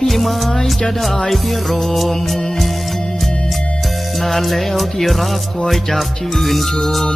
พี่ไม้จะได้พิรม นานแล้วที่รักคอยจากชื่นชม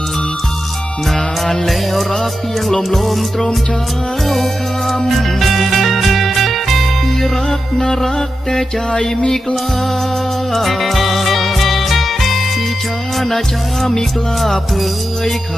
นานแล้วรักเพียงลมลมตรมเช้าคำที่รักน่ารักแต่ใจมีกล้าที่ช้านะช้ามีกล้าเผยค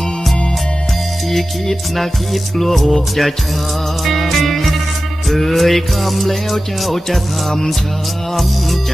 ำที่คิดนะคิดกลัวอกจะช้ำ เอ่ยคำแล้วเจ้าจะทำช้ำใจ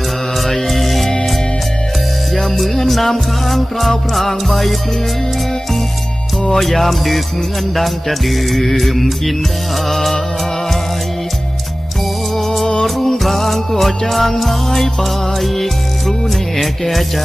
อย่าเหมือนน้ำค้างพราวพรางใบพลึกพอยามดึกเหมือนดังจะดื่มกินได้พอรุ่งรางก็จางหายไป รู้แน่แก่ใจ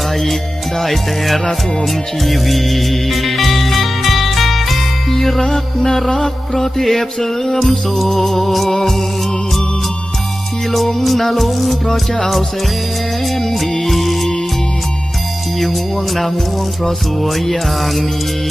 ได้แต่ระทมชีวี น่ารักเพราะเทพเสริมทรงที่หลงน่าหลงเพราะเจ้าแสนดี ที่ห่วงน่าห่วงเพราะสวยอย่างนี้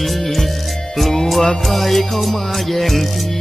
กลัวใครเข้ามาแย่งที่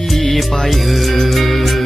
ไปเอ่ย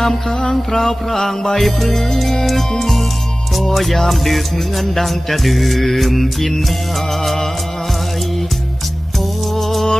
เหมือนน้ำค้างพราวพรางใบพลึกพอยามดึกเหมือนดังจะดื่มกินได้พอ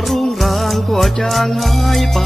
รุ่งรางก็จางหายไป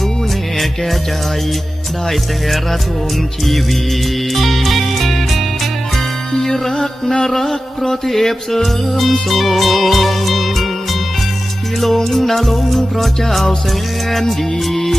รู้แน่แก่ใจ ได้แต่ระทมชีวีที่รักน่ารักเพราะเทพเสริมทรงที่หลงน่าหลงเพราะเจ้าแสนดี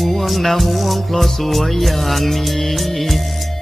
ห่วงน่าห่วงเพราะสวยอย่างนี้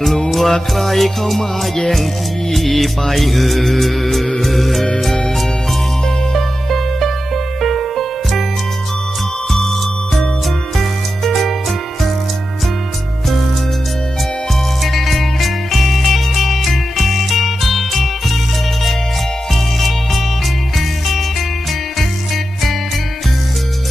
กลัวใครเข้ามาแย่งที่ไปเออ